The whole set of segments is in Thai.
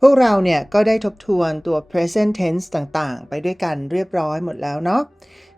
พวกเราเนี่ยก็ได้ทบทวนตัว present tense ต่างๆ ไปด้วยกันเรียบร้อยหมดแล้วเนาะ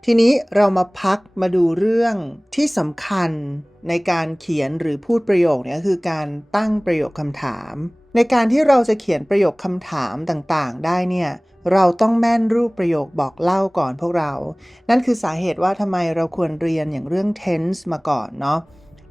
ทีนี้เรามาพักมาดูเรื่องที่สำคัญในการเขียนหรือพูดประโยคเนี่ยคือการตั้งประโยคคำถาม ในการที่เราจะเขียนประโยคคำถามต่างๆ ได้เนี่ยเราต้องแม่นรูปประโยคบอกเล่าก่อนพวกเรา นั่นคือสาเหตุว่าทำไมเราควรเรียนอย่างเรื่อง tense มาก่อนเนาะ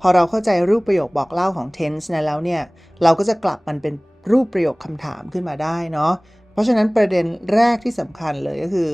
พอเราเข้าใจรูปประโยคบอกเล่าของ tense นั้นแล้วเนี่ยเราก็จะกลับมันเป็น รูปประโยคคำถามขึ้นมาได้เนาะเพราะฉะนั้นประเด็นแรกที่สำคัญเลยก็คือ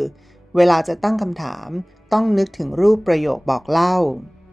เวลาจะตั้งคำถามต้องนึกถึงรูปประโยคบอกเล่า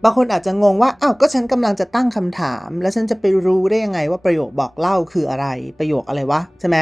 บางคนอาจจะงงว่าอ้าวก็ฉันกำลังจะตั้งคำถาม แล้วฉันจะไปรู้ได้ยังไงว่าประโยคบอกเล่าคืออะไร ประโยคอะไรวะใช่ไหม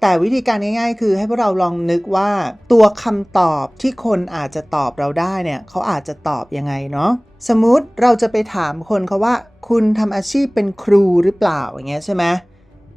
แต่วิธีการง่ายๆ คือให้พวกเราลองนึกว่าตัวคำตอบที่คนอาจจะตอบเราได้เนี่ยเขาอาจจะตอบยังไงเนาะสมมุติเราจะไปถามคนเขาว่า คุณทำอาชีพเป็นครูหรือเปล่าอย่างเงี้ยใช่ไหม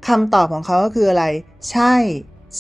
คำตอบของเขาก็คืออะไร ใช่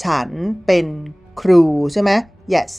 ฉันเป็นครูใช่ไหม yes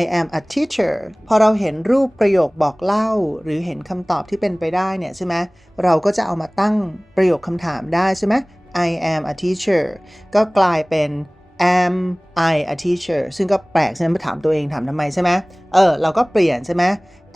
I am a teacher พอเราเห็นรูปประโยคบอกเล่า หรือเห็นคำตอบที่เป็นไปได้เนี่ยใช่ไหมเราก็จะเอามาตั้งประโยคคำถามได้ใช่ไหม I am a teacher ก็กลายเป็น am I a teacher ซึ่งก็แปลกใช่ไหมมาถามตัวเองถามทำไมใช่ไหมเออ เราก็เปลี่ยนใช่ไหม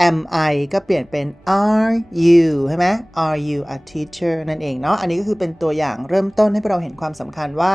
am I ก็เปลี่ยนเป็น are you ใช่ไหม are you a teacher นั่นเองเนาะ อันนี้ก็คือเป็นตัวอย่างเริ่มต้นให้พวกเราเห็นความสำคัญว่า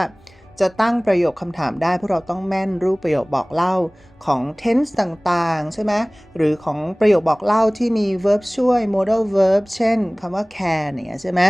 จะตั้งประโยคคำถามได้พวกเราต้องแม่นรูปประโยคบอกเล่าของ tense ต่างๆ ใช่ไหม หรือของประโยคบอกเล่าที่มี verb ช่วย modal verb เช่นคำว่า can อย่างเงี้ยใช่ไหม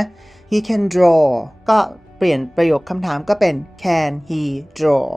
he can draw ก็ เปลี่ยนประโยคคำถามก็เป็น can he draw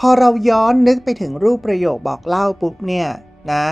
พอเราย้อนนึกไปถึงรูปประโยคบอกเล่าปุ๊บเนี่ยนะ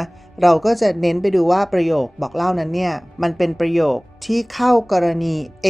เราก็จะเน้นไปดูว่าประโยคบอกเล่านั้นเนี่ยมันเป็นประโยคที่เข้ากรณี A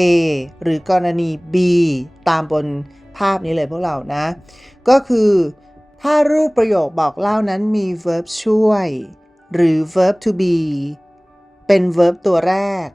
หรือกรณี B ตามบนภาพนี้เลยพวกเรานะ ก็คือถ้ารูปประโยคบอกเล่านั้นมี verb ช่วย หรือ verb to be เป็น verb ตัวแรก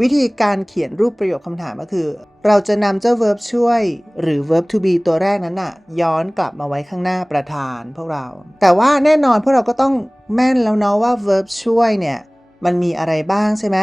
วิธีการเขียนรูปประโยคคำถามก็คือ เราจะนำเจ้า verb ช่วย หรือ verb to be ตัวแรกนั้นน่ะย้อนกลับมาไว้ข้างหน้าประธานพวกเรา แต่ว่าแน่นอนพวกเราก็ต้องแม่นแล้วเนาะว่า verb ช่วยเนี่ยมันมีอะไรบ้างใช่ไหม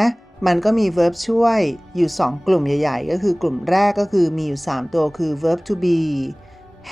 มันก็มี verb ช่วยอยู่ 2 กลุ่มใหญ่ ๆ ก็คือกลุ่มแรกก็คือมีอยู่ 3 ตัวคือ verb to be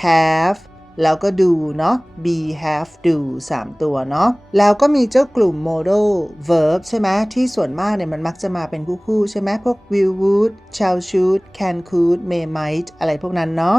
have แล้วก็ do เนาะ be have do 3 ตัวเนาะ แล้วก็มีเจ้ากลุ่ม modal verb ใช่ไหมที่ส่วนมากเนี่ยมันมักจะมาเป็นคู่ๆใช่ไหมพวก will would shall should can could may might อะไรพวกนั้นเนาะ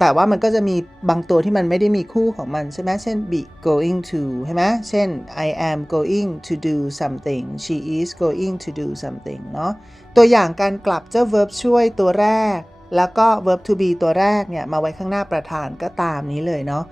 แต่ว่ามันก็จะมีบางตัวที่มันไม่ได้มีคู่ของมันใช่ไหมเช่น be going to ใช่ไหมเช่น I am going to do something she is going to do something เนาะ ตัวอย่างการกลับเจ้า verb ช่วยตัวแรก แล้วก็ verb to be ตัวแรกเนี่ยมาไว้ข้างหน้าประธานก็ตามนี้เลยเนาะ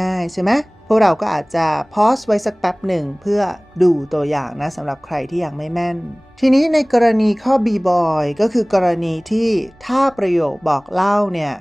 ง่าย ๆ ใช่ไหมพวกเราก็อาจจะ pause ไว้สักแป๊บหนึ่งเพื่อดูตัวอย่างนะสำหรับใครที่ยังไม่แม่น ทีนี้ในกรณีข้อ b boy ก็คือกรณีที่ถ้าประโยคบอกเล่าเนี่ย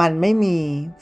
มันไม่มี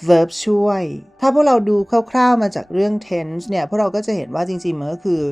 verb ช่วย ถ้าพวกเราดูคร่าวๆมาจากเรื่อง tense เนี่ย พวกเราก็จะเห็นว่าจริงๆ มันก็คือ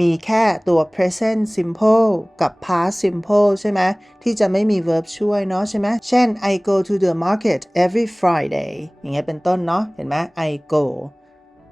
มีแค่ตัว present simple กับ past simple ใช่ไหมที่จะไม่มี verb ช่วยเนาะใช่ไหมเช่น I go to the market every Friday อย่างเงี้ยเป็นต้นเนาะเห็นไหม I go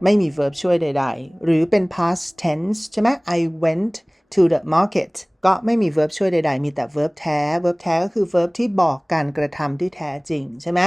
ไม่มี verb ช่วยใด ๆ หรือเป็น past tense ใช่ไหม I went to the market ก็ไม่มี verb ช่วยใดๆ มีแต่ verb แท้ verb แท้ก็คือ verb ที่บอกการกระทำที่แท้จริงใช่ไหม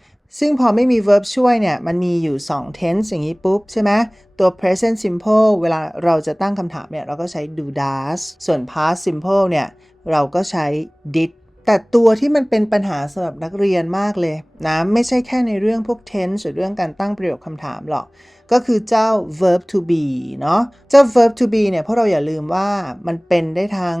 ซึ่งพอไม่มี verb ช่วยเนี่ย มันมีอยู่ 2 tense อย่างนี้ปุ๊บใช่ไหมตัว present simple เวลาเราจะตั้งคำถามเนี่ย เราก็ใช้ do does ส่วน past simple เนี่ย เราก็ใช้ did แต่ตัวที่มันเป็นปัญหาสำหรับนักเรียนมากเลยนะไม่ใช่แค่ในเรื่องพวก tense หรือเรื่องการตั้งประโยคคำถามหรอก ก็คือเจ้า verb to be เนาะเจ้า verb to be เนี่ยพวกเราอย่าลืมว่ามันเป็นได้ทั้ง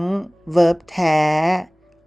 verb แท้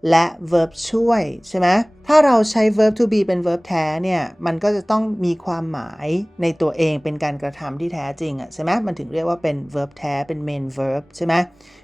และ verb ช่วยใช่ไหมถ้าเราใช้ verb to be เป็น verb แท้เนี่ย มันก็จะต้องมีความหมายในตัวเองเป็นการกระทำที่แท้จริงอะใช่ไหมมันถึงเรียกว่าเป็น verb แท้เป็น main verb ใช่ไหม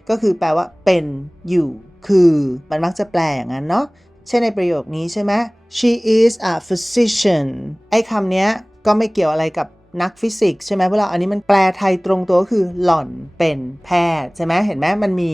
ก็คือแปลว่าเป็นอยู่ คือมันมักจะแปลอย่างนั้นเนาะเช่นในประโยคนี้ใช่ไหม she is a physician ไอ้คำเนี้ยก็ไม่เกี่ยวอะไรกับนักฟิสิกส์ใช่ไหมเพราะเราอันนี้มันแปลไทยตรงตัวก็คือหล่อนเป็นแพทย์ใช่ไหมเห็นไหมมันมี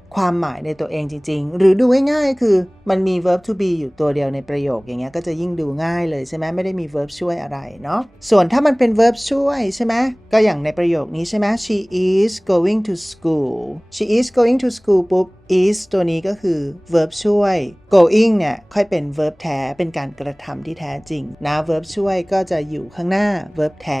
ความหมายในตัวเองจริง ๆ หรือดูง่ายๆคือมันมี verb to be อยู่ตัวเดียวในประโยคอย่างเงี้ยก็จะยิ่งดูง่ายเลยใช่ไหมไม่ได้มี verb ช่วยอะไรเนาะส่วนถ้ามันเป็น verb ช่วยใช่ไหมก็อย่างในประโยคนี้ใช่ไหม she is going to school she is going to school ปุ๊บ is ตัวนี้ก็คือ verb ช่วย going เนี่ยค่อยเป็น verb แท้เป็นการกระทำที่แท้จริงนะ verb ช่วยก็จะอยู่ข้างหน้า verb แท้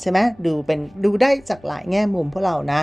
ใช่ไหมดูเป็นดูได้จากหลายแง่มุมพวกเรานะ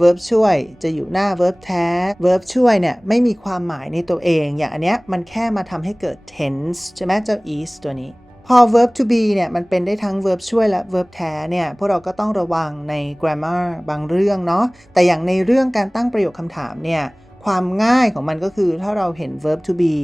verb ช่วยจะอยู่หน้า verb แท้ verb ช่วยเนี่ยไม่มีความหมายในตัวเอง อย่างอันเนี้ยมันแค่มาทำให้เกิด tense ใช่ไหมเจ้า is ตัวนี้พอ verb to be เนี่ยมันเป็นได้ทั้ง verb ช่วยและ verb แท้เนี่ยพวกเราก็ต้องระวังใน grammar บางเรื่องเนาะแต่อย่างในเรื่องการตั้งประโยคคำถามเนี่ยความง่ายของมันก็คือถ้าเราเห็น verb to be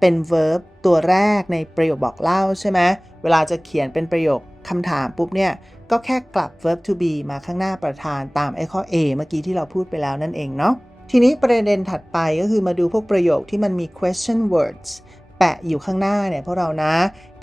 เป็น verb ตัวแรกในประโยคบอกเล่าใช่ไหมเวลาจะเขียนเป็นประโยค คำถามปุ๊บเนี่ย ก็แค่กลับ verb to be มาข้างหน้าประธานตามไอ้ข้อ A เมื่อกี้ที่เราพูดไปแล้วนั่นเองเนาะทีนี้ประเด็นถัดไปก็คือมาดูพวกประโยคที่มันมี question words แปะอยู่ข้างหน้าเนี่ยพวกเรานะ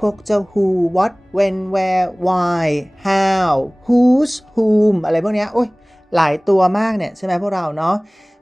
พวกเจ้า who what when where why how whose whom อะไรพวกเนี้ยโอ้ยหลายตัวมากเนี่ยใช่ไหมพวกเราเนาะ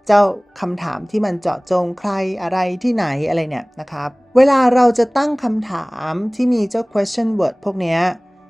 เจ้าคำถามที่มันเจาะจงใครอะไรที่ไหนอะไรเนี่ยนะครับ เวลาเราจะตั้งคำถามที่มีเจ้า question word พวกนี้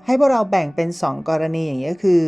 ให้พวกเราแบ่งเป็น 2 กรณีอย่างเงี้ยคือ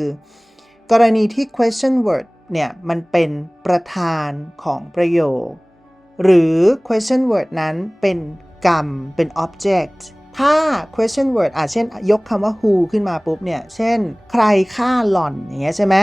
กรณีที่ question word เนี่ยมันเป็นประธานของประโยค หรือ question word นั้นเป็นกรรมเป็น object ถ้า question word อะเช่นยกคำว่า who ขึ้นมาปุ๊บเนี่ย เช่น ใครฆ่าหล่อนอย่างเงี้ยใช่ไหม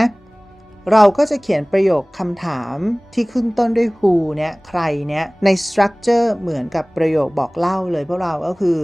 เราก็จะเขียนประโยคคำถามที่ขึ้นต้นด้วย who เนี่ยใครเนี่ยใน structure เหมือนกับประโยคบอกเล่าเลยพวกเราก็คือ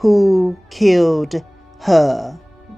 who killed her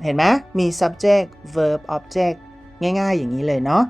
เห็นไหมมี subject verb object ง่ายๆ อย่างนี้เลยเนาะ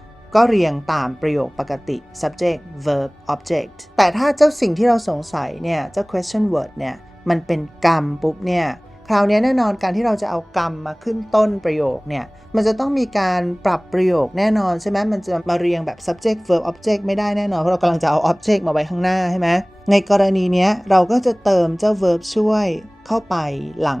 ก็เรียงตามประโยคปกติ subject verb object แต่ถ้าเจ้าสิ่งที่เราสงสัยเนี่ย เจ้า question word เนี่ย มันเป็นกรรมปุ๊บเนี่ย คราวนี้แน่นอนการที่เราจะเอากรรมมาขึ้นต้นประโยคเนี่ย มันจะต้องมีการปรับประโยคแน่นอนใช่ไหมมันจะมาเรียงแบบ subject verb object ไม่ได้แน่นอน เพราะเรากำลังจะเอา object มาไว้ข้างหน้าใช่ไหมในกรณีนี้เราก็จะเติมเจ้า verb ช่วย เข้าไปหลัง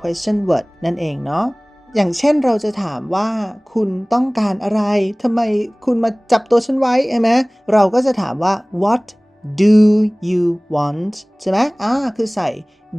question word นั่นเองเนาะอย่างเช่นเราจะถามว่าคุณต้องการอะไรทำไมคุณมาจับตัวฉันไว้ใช่ไหมเราก็จะถามว่า what do you want ใช่ไหมอ่าคือใส่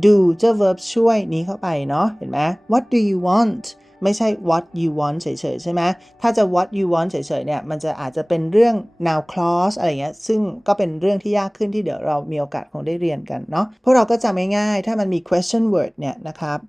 do เจ้า verb ช่วยนี้เข้าไปเนาะเห็นไหม what do you want ไม่ใช่ what you want เฉยๆใช่ไหมถ้าจะ what you want เฉยๆเนี่ยมันจะอาจจะเป็นเรื่อง now clause อะไรเงี้ยซึ่งก็เป็นเรื่องที่ยากขึ้นที่เดี๋ยวเรามีโอกาสคงได้เรียนกันเนาะพวกเราก็จำง่ายๆถ้ามันมี question word เนี่ยนะครับ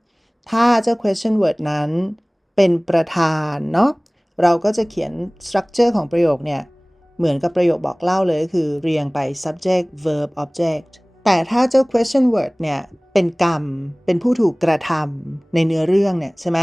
ถ้าเจ้า question word นั้นเป็นประธานเนาะเราก็จะเขียน structure ของประโยคเนี่ยเหมือนกับประโยคบอกเล่าเลยก็คือเรียงไป subject verb object แต่ถ้าเจ้า question word เนี่ยเป็นกรรม เป็นผู้ถูกกระทำในเนื้อเรื่องเนี่ยใช่ไหม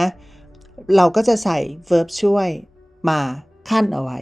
เราก็จะใส่ verb ช่วยมาขั้นเอาไว้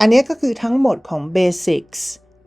อันนี้ก็คือทั้งหมดของ basics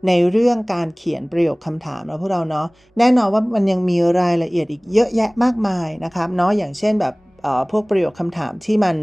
ในเรื่องการเขียนประโยคคำถามนะพวกเราเนาะแน่นอนว่ามันยังมีรายละเอียดอีกเยอะแยะมากมายนะครับเนาะอย่างเช่นแบบพวกประโยคคำถามที่มัน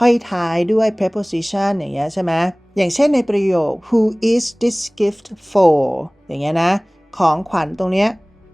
ห้อยท้ายด้วย preposition อย่างเงี้ยใช่ไหมอย่างเช่นในประโยค who is this gift for อย่างเงี้ยนะ ของขวัญตรงเนี้ย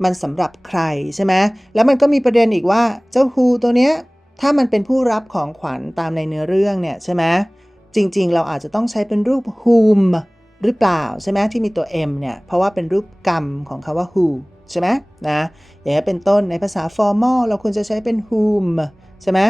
มันสำหรับใครใช่ไหมแล้วมันก็มีประเด็นอีกว่าเจ้า who ตัวเนี้ย ถ้ามันเป็นผู้รับของขวัญตามในเนื้อเรื่องเนี่ยใช่ไหมจริง ๆ เราอาจจะต้องใช้เป็นรูป whom หรือเปล่าใช่ไหมที่มีตัว m เนี่ยเพราะว่าเป็นรูปกรรมของคาว่า who ใช่ไหมนะอย่างนี้เป็นต้นในภาษา formal เราควรจะใช้เป็น whom ใช่ไหม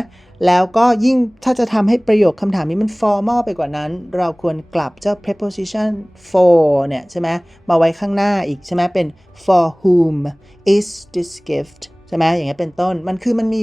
แล้วก็ยิ่งถ้าจะทำให้ประโยคคำถามนี้มัน formal ไปกว่านั้น เราควรกลับเจ้า preposition for เนี่ยใช่ไหมมาไว้ข้างหน้าอีกใช่ไหมเป็น for whom is this gift ใช่ไหมอย่างเงี้ยเป็นต้นมันคือมันมี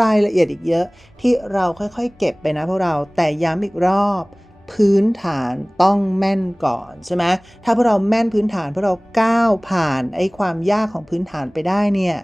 รายละเอียดอีกเยอะ ที่เราค่อยๆ เก็บไปนะพวกเราแต่ย้ำอีกรอบพื้นฐานต้องแม่นก่อนใช่ไหมถ้าพวกเราแม่นพื้นฐานพวกเราก้าวผ่านไอ้ความยากของพื้นฐานไปได้เนี่ย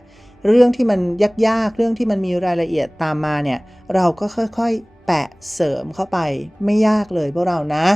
เรื่องที่มันยากๆเรื่องที่มันมีรายละเอียดตามมาเนี่ยเราก็ค่อยๆ แปะเสริมเข้าไปไม่ยากเลยพวกเรานะ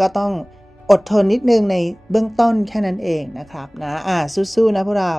ก็ต้องอดทนนิดนึงในเบื้องต้นแค่นั้นเองนะครับนะอ่าสู้ๆนะพวกเรา